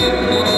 Música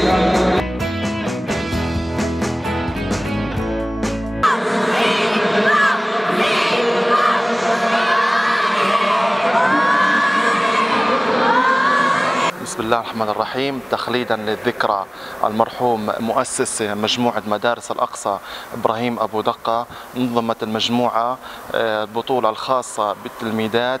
بسم الله الرحمن الرحيم. تخليدا للذكرى المرحوم مؤسس مجموعة مدارس الأقصى إبراهيم أبو دقة نظمت المجموعة البطولة الخاصة بالتلميذات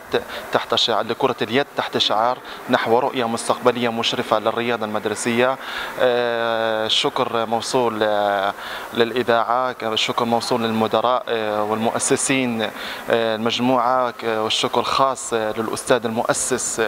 تحت شعار لكرة اليد تحت شعار نحو رؤية مستقبلية مشرفة للرياضة المدرسية. الشكر موصول للإذاعة الشكر موصول للمدراء والمؤسسين المجموعة والشكر خاص للأستاذ المؤسس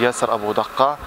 ياسر أبو دقة. الحلقة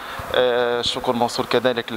الشكر آه، موصول كذلك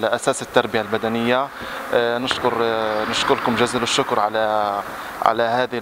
لأساس التربية البدنية آه، نشكر آه، نشكركم جزيل الشكر على على هذه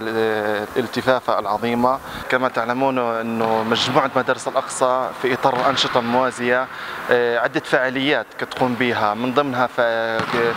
الالتفافة العظيمة. كما تعلمون أنه مجموعة مدارس الأقصى في إطار الأنشطة الموازية عدة فعاليات كتقوم بها. من ضمنها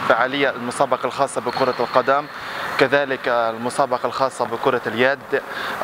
فعالية المسابقة الخاصة بكرة القدم. كذلك المسابقة الخاصة بكرة اليد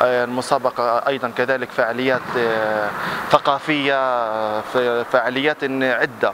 المسابقة أيضا كذلك فعاليات ثقافية فعاليات عدة.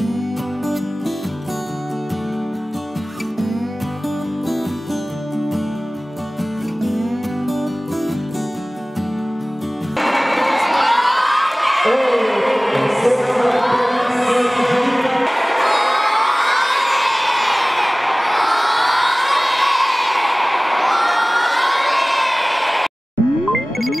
Thank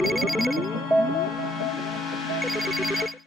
you.